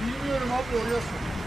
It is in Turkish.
Bilmiyorum abi oraya sor.